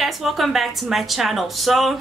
guys welcome back to my channel. So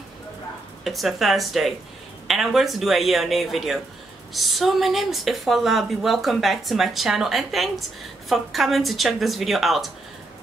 it's a thursday and i'm going to do a year a video. So my name is Aphua Larbi welcome back to my channel and thanks for coming to check this video out.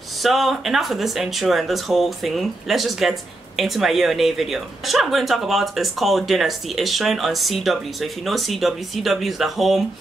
So enough of this intro and this whole thing. Let's just get into my year a video. The show i'm going to talk about is called dynasty. It's showing on cw so if you know cw cw is the home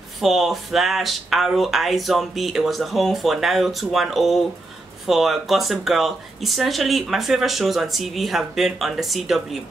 for flash arrow iZombie it was the home for 90210 for Gossip Girl. Essentially, my favorite shows on TV have been on the CW.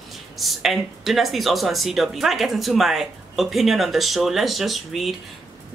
And Dynasty is also on CW. Before I get into my opinion on the show, let's just read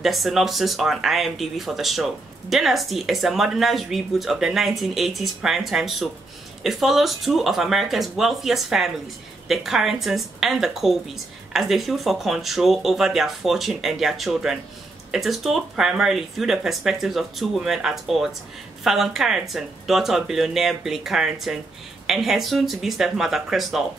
the synopsis on IMDb for the show. Dynasty is a modernized reboot of the 1980s primetime soap. It follows two of America's wealthiest families, the Carringtons and the Colbys, as they feud for control over their fortune and their children. It is told primarily through the perspectives of two women at odds, Fallon Carrington, daughter of billionaire Blake Carrington, and her soon-to-be stepmother Cristal,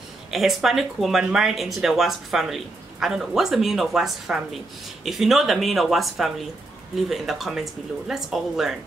a Hispanic woman married into the Wasp family. I don't know, what's the meaning of Wasp family? If you know the meaning of Wasp family, leave it in the comments below. Let's all learn.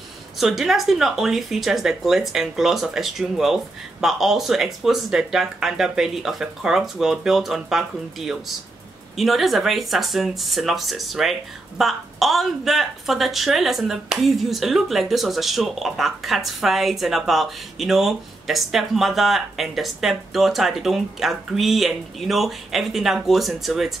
So Dynasty not only features the glitz and gloss of extreme wealth, but also exposes the dark underbelly of a corrupt world built on backroom deals you know there's a very succinct synopsis right? But on the for the trailers and the previews it looked like this was a show about cat fights and about you know the stepmother and the stepdaughter they don't agree and you know everything that goes into it.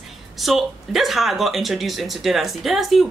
So that's how i got introduced into dynasty. Dynasty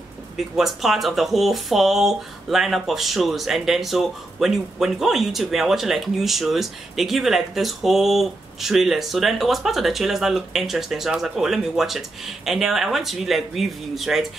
was part of the whole fall lineup of shows. And then so when you when you go on youtube and you're watching like new shows they give you like this whole trailers. So then it was part of the trailers that looked interesting. So i was like oh let me watch it. And then i went to read like reviews right?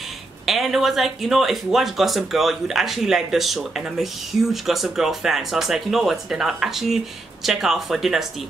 And it was like you know if you watch gossip girl you'd actually like this show. And i'm a huge gossip girl fan. So i was like you know what? Then i'll actually check out for dynasty.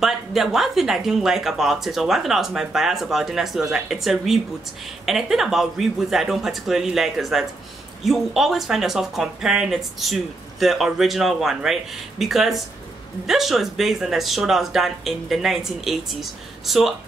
But the one thing i didn't like about it or one thing that was my bias about dynasty was that it's a reboot. And the thing about reboots that i don't particularly like is that you always find yourself comparing it to the original one right? Because this show is based on a show that was done in the 1980s so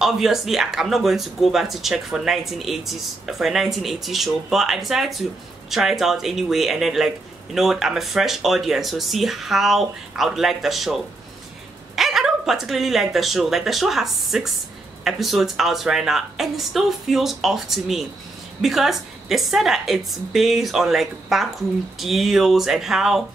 obviously i'm not going to go back to check for 1980s for a 1980s show but i decided to try it out anyway and then like you know i'm a fresh audience so see how i would like the show. And i don't particularly like the show. Like the show has six episodes out right now and it still feels off to me because they said that it's based on like backroom deals and how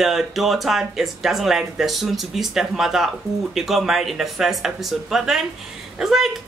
the daughter is doesn't like the soon-to-be stepmother who they got married in the first episode. But then it's like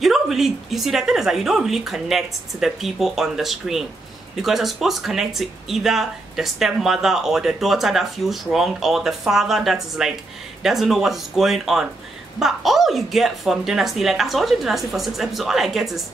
you don't really you see the thing is that you don't really connect to the people on the screen. Because you're supposed to connect to either the stepmother or the daughter that feels wronged or the father that is like doesn't know what is going on. But all you get from dynasty like after watching dynasty for six episodes all i get is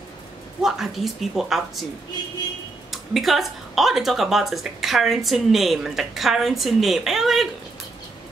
what are these people up to because all they talk about is the Carrington name and the Carrington name. And I'm like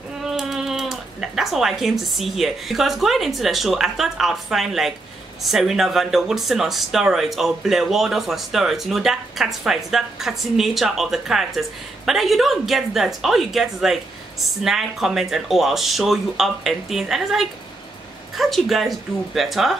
mm, that's all I came to see here. Because going into the show I thought I'd find like Serena van der Woodsen on steroids or Blair Waldorf on steroids you know that cat fight that catty nature of the characters. But then you don't get that. All you get is like snide comments and oh I'll show you up and things. And it's like can't you guys do better?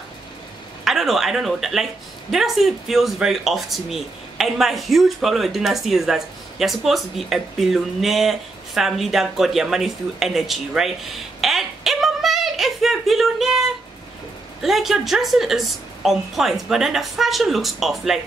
I don't know I don't know. Like Dynasty feels very off to me and my huge problem with Dynasty is that they're supposed to be a billionaire family that got their money through energy, right? And in my mind, if you're a billionaire, like your dressing is on point, but then the fashion looks off. Like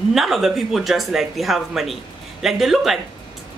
none of the people dress like they have money. Like they look like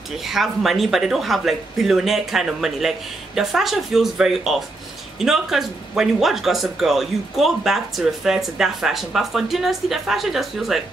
they have money, but they don't have like billionaire kind of money. Like the fashion feels very off. You know, because when you watch Gossip Girl, you go back to refer to that fashion, but for Dynasty, the fashion just feels like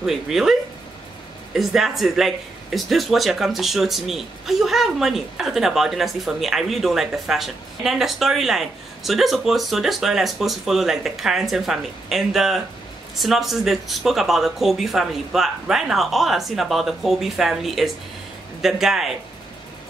wait really? Is that it? Like is this what you come to show to me? But you have money. That's the thing about dynasty for me i really don't like the fashion. And then the storyline. So this supposed so this storyline is supposed to follow like the carrington family. And the synopsis they spoke about the colby family but right now all i've seen about the colby family is the guy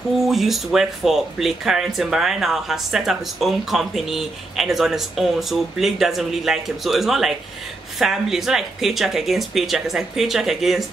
who used to work for Blake Carrington but right now has set up his own company and is on his own. So Blake doesn't really like him. So it's not like family it's not like paycheck against paycheck. It's like paycheck against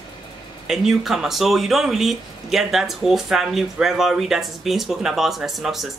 a newcomer. So you don't really get that whole family rivalry that is being spoken about in the synopsis.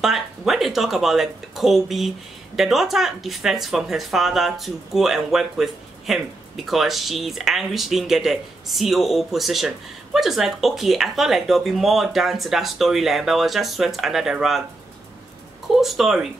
But when they talk about like Colby the daughter defects from his father to go and work with him because she's angry she didn't get the COO position. Which is like, okay, I thought like there'll be more done to that storyline, but I was just swept under the rug. Cool story.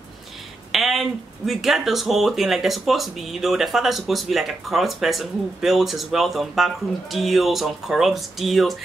And we get this whole thing like they're supposed to be, you know, the father's supposed to be like a corrupt person who builds his wealth on backroom deals, on corrupt deals.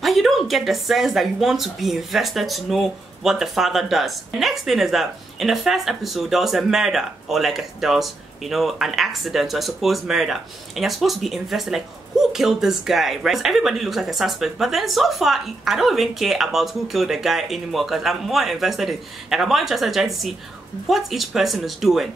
But you don't get the sense that you want to be invested to know what the father does. The next thing is that in the first episode there was a murder or like a, there was you know an accident or a supposed murder and you're supposed to be invested like who killed this guy right? Because everybody looks like a suspect but then so far i don't even care about who killed the guy anymore because i'm more invested in like i'm more interested in trying to see what each person is doing.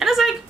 And it's like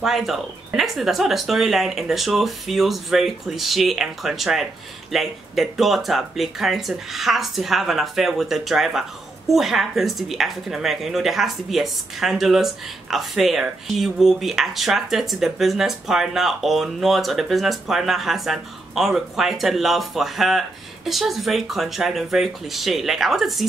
why though? The next thing that's why the storyline in the show feels very cliche and contrived. Like the daughter blake carrington has to have an affair with the driver who happens to be African American. You know, there has to be a scandalous affair. He will be attracted to the business partner or not, or the business partner has an unrequited love for her. It's just very contrived and very cliche. Like, I wanted to see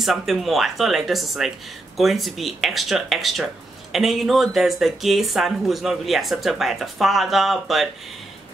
something more. I thought, like, this is like going to be extra, extra. And then, you know, there's the gay son who is not really accepted by the father, but,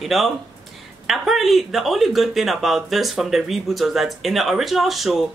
you know, apparently the only good thing about this from the reboot was that in the original show,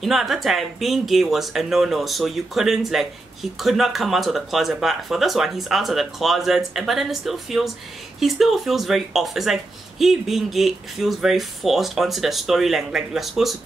you know at that time being gay was a no-no so you couldn't like he could not come out of the closet. But for this one he's out of the closet and but then it still feels he still feels very off. It's like he being gay feels very forced onto the storyline like you're supposed to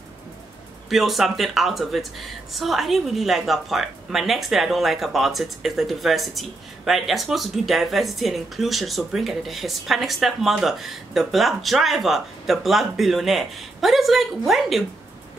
build something out of it. So i didn't really like that part. My next thing i don't like about it is the diversity right? They're supposed to do diversity and inclusion so bring in the hispanic stepmother the black driver the black billionaire. But it's like when they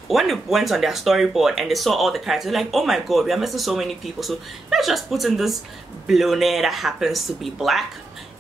when they went on their storyboard and they saw all the characters, like, oh my god, we are missing so many people. So let's just put in this billionaire that happens to be black,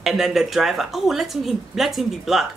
and then the driver. Oh, let him let him be black.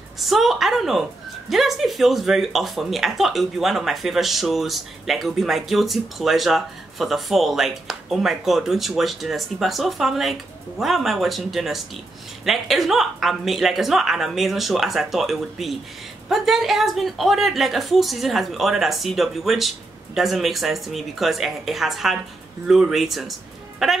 So I don't know. Dynasty feels very off for me. I thought it would be one of my favorite shows. Like it would be my guilty pleasure for the fall. Like, oh my god, don't you watch Dynasty? But so far I'm like, why am I watching Dynasty? Like it's not ama- like it's not an amazing show as I thought it would be. But then it has been ordered, like a full season has been ordered at CW, which doesn't make sense to me because it has had low ratings. But I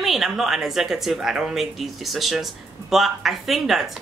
mean, I'm not an executive, I don't make these decisions. But I think that,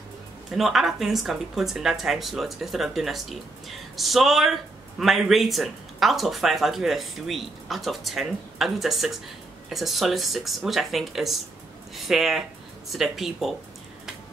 you know, other things can be put in that time slot instead of Dynasty. So, my rating, out of 5, I'll give it a 3. Out of 10, I'll give it a 6. It's a solid 6, which I think is fair to the people.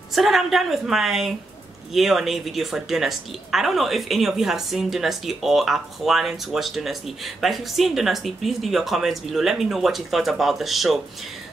So then I'm done with my yay or nay video for Dynasty. I don't know if any of you have seen Dynasty or are planning to watch Dynasty. But if you've seen Dynasty, please leave your comments below. Let me know what you thought about the show.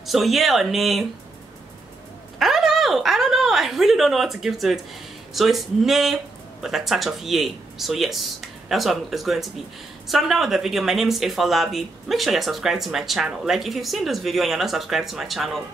So yay or nay? I don't know. I really don't know what to give to it. So it's nay with a touch of yay. So yes, that's what it's going to be. So I'm done with the video. My name is Aphua Larbi. Make sure you're subscribed to my channel. Like if you've seen this video and you're not subscribed to my channel,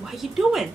what are you doing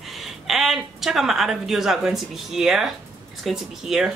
and check out my other videos are going to be here it's going to be here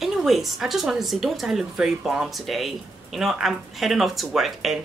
anyways i just wanted to say don't i look very bomb today you know i'm heading off to work and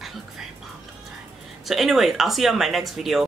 i look very bomb don't i so anyways i'll see you on my next video